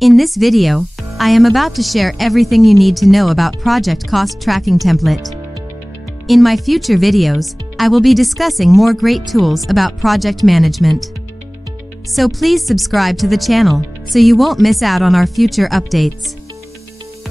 In this video, I am about to share everything you need to know about Project Cost Tracking Template. In my future videos, I will be discussing more great tools about project management. So please subscribe to the channel, so you won't miss out on our future updates.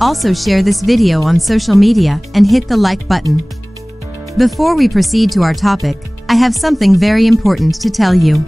Also share this video on social media and hit the like button. Before we proceed to our topic, I have something very important to tell you.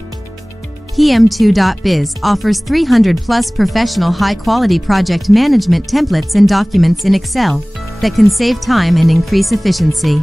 PM2.biz offers 300 plus professional high quality project management templates and documents in Excel that can save time and increase efficiency.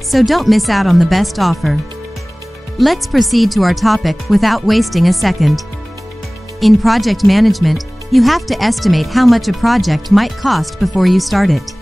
So don't miss out on the best offer. Let's proceed to our topic without wasting a second. In project management, you have to estimate how much a project might cost before you start it.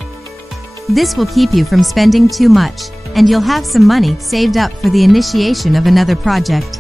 This will keep you from spending too much, and you'll have some money saved up for the initiation of another project.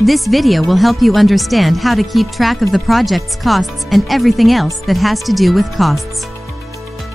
This video will help you understand how to keep track of the project's costs and everything else that has to do with costs.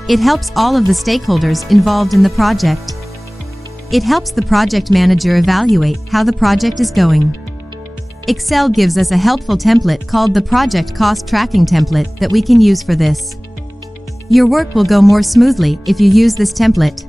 It helps all of the stakeholders involved in the project. It helps the project manager evaluate how the project is going. Excel gives us a helpful template called the Project Cost Tracking Template that we can use for this. Your work will go more smoothly if you use this template.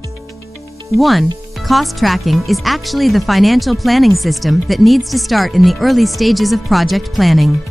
1. Cost tracking is actually the financial planning system that needs to start in the early stages of project planning.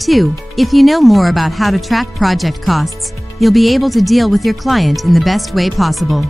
2. If you know more about how to track project costs, you'll be able to deal with your client in the best way possible.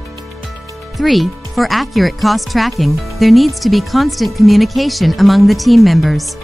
3. For accurate cost tracking, there needs to be constant communication among the team members.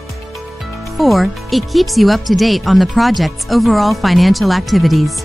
4. It keeps you up to date on the project's overall financial activities.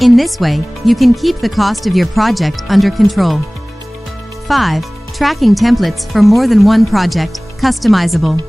In this way, you can keep the cost of your project under control. 5. Tracking templates for more than one project, customizable.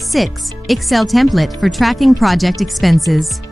6. Excel template for tracking project expenses.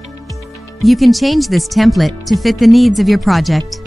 You can change this template to fit the needs of your project.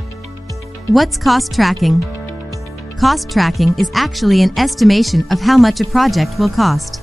What's cost tracking? Cost tracking is actually an estimation of how much a project will cost.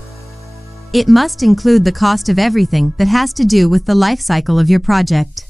It must include the cost of everything that has to do with the life cycle of your project.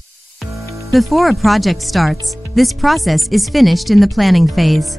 Before a project starts, this process is finished in the planning phase.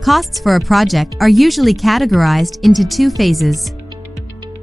Costs for a project are usually categorized into two phases.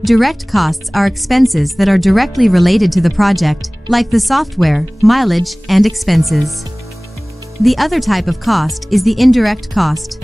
Direct costs are expenses that are directly related to the project, like the software, mileage, and expenses. The other type of cost is the indirect cost.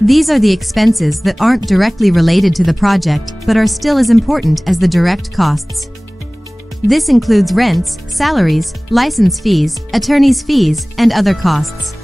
These are the expenses that aren't directly related to the project but are still as important as the direct costs. This includes rents, salaries, license fees, attorney's fees, and other costs.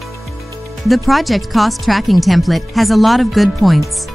The project cost tracking template has a lot of good points.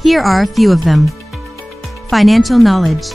Here are a few of them. Financial knowledge.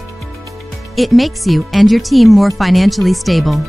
It makes you and your team more financially stable.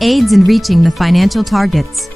Aids in reaching the financial targets.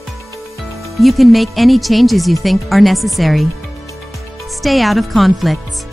You can make any changes you think are necessary. Stay out of conflicts.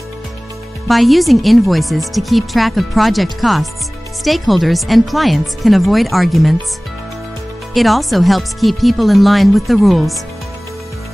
By using invoices to keep track of project costs, stakeholders and clients can avoid arguments. It also helps keep people in line with the rules.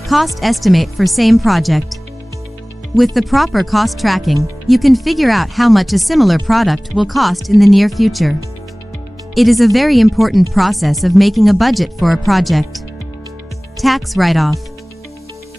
Cost estimate for same project. With the proper cost tracking, you can figure out how much a similar product will cost in the near future. It is a very important process of making a budget for a project. Tax write-off.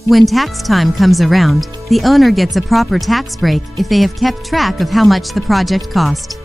When tax time comes around, the owner gets a proper tax break if they have kept track of how much the project cost.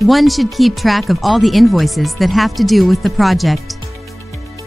One should keep track of all the invoices that have to do with the project.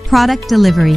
Product delivery.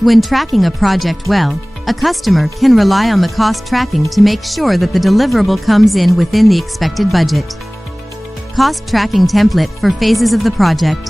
When tracking a project well, a customer can rely on the cost tracking to make sure that the deliverable comes in within the expected budget. Cost tracking template for phases of the project.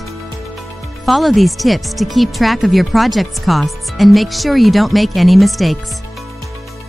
Follow these tips to keep track of your project's costs and make sure you don't make any mistakes.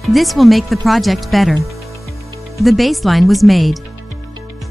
This will make the project better. The baseline was made.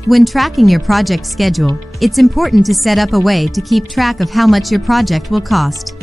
When tracking your project schedule, it's important to set up a way to keep track of how much your project will cost.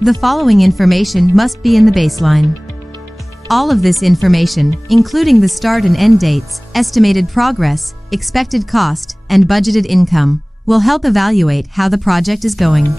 The following information must be in the baseline. All of this information, including the start and end dates, estimated progress, expected cost, and budgeted income, will help evaluate how the project is going.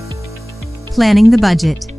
Planning the budget.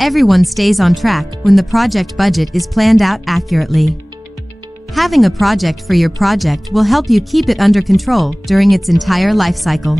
Everyone stays on track when the project budget is planned out accurately. Having a project for your project will help you keep it under control during its entire life cycle.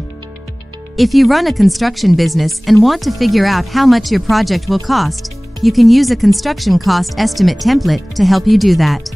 If you run a construction business and want to figure out how much your project will cost, you can use a construction cost estimate template to help you do that.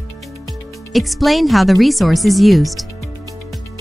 Explain how the resource is used.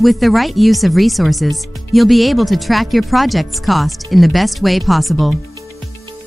With the right use of resources, you'll be able to track your project's cost in the best way possible.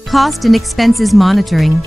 Cost and expenses monitoring.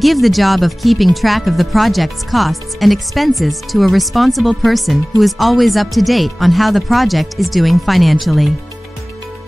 Give the job of keeping track of the project's costs and expenses to a responsible person who is always up to date on how the project is doing financially.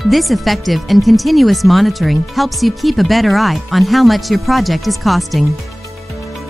This effective and continuous monitoring helps you keep a better eye on how much your project is costing.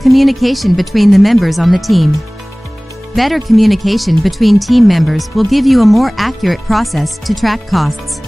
Communication between the members on the team. Better communication between team members will give you a more accurate process to track costs.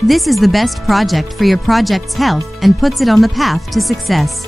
This is the best project for your project's health and puts it on the path to success.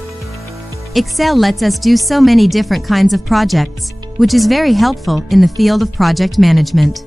Excel lets us do so many different kinds of projects, which is very helpful in the field of project management.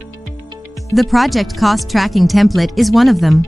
The project cost tracking template is one of them.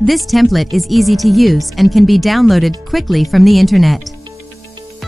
This template is easy to use and can be downloaded quickly from the internet.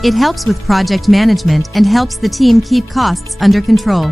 It helps with project management and helps the team keep costs under control.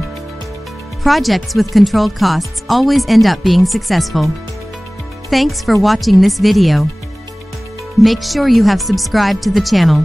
Projects with controlled costs always end up being successful. Thanks for watching this video. Make sure you have subscribed to the channel.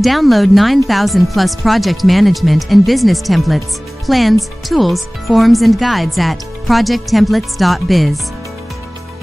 Download 9000 plus project management and business templates, plans, tools, forms and guides at projecttemplates.biz.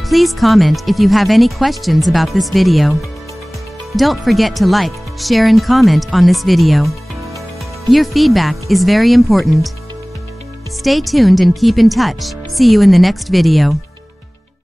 Please comment if you have any questions about this video. Don't forget to like, share and comment on this video. Your feedback is very important. Stay tuned and keep in touch. See you in the next video.